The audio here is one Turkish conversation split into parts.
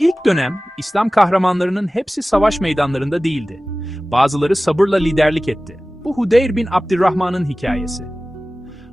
İlk dönem İslam kahramanlarının hepsi savaş meydanlarında değildi. Bazıları sabırla liderlik etti. Bu Hudeyr bin Abdurrahman'ın hikayesi.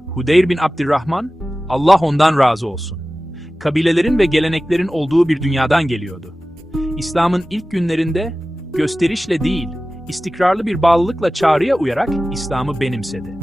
Hudeyr bin Abdurrahman, Allah ondan razı olsun. Kabilelerin ve geleneklerin olduğu bir dünyadan geliyordu. İslam'ın ilk günlerinde gösterişle değil, istikrarlı bir bağlılıkla çağrıya uyarak İslam'ı benimsedi.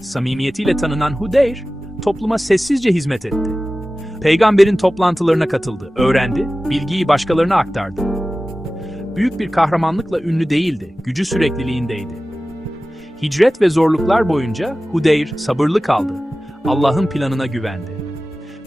Samimiyetiyle tanınan Hudeyr, topluma sessizce hizmet etti. Peygamberin toplantılarına katıldı, öğrendi, bilgiyi başkalarına aktardı. Büyük bir kahramanlıkla ünlü değildi, gücü sürekliliğindeydi. Hicret ve zorluklar boyunca Hudeyr sabırlı kaldı. Allah'ın planına güvendi.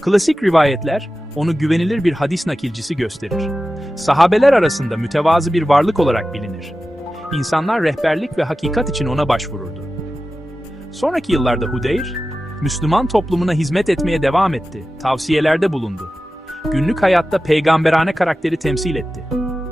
Klasik rivayetler onu güvenilir bir hadis nakilcisi gösterir. Sahabeler arasında mütevazı bir varlık olarak bilinir. İnsanlar rehberlik ve hakikat için ona başvururdu. Sonraki yıllarda Hudeyr, Müslüman toplumuna hizmet etmeye devam etti, tavsiyelerde bulundu. Günlük hayatta peygamberane karakteri temsil etti.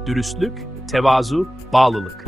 Dürüstlük, tevazu, bağlılık.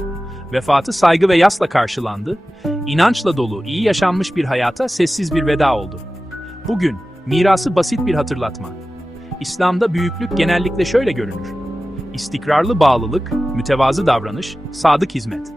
Vefatı saygı ve yasla karşılandı. İnançla dolu, iyi yaşanmış bir hayata sessiz bir veda oldu. Bugün mirası basit bir hatırlatma. İslam'da büyüklük genellikle şöyle görünür. İstikrarlı bağlılık, mütevazı davranış, sadık hizmet.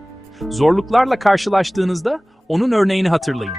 Zorluklarla karşılaştığınızda onun örneğini hatırlayın.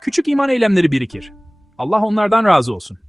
Küçük iman eylemleri birikir. Allah onlardan razı olsun.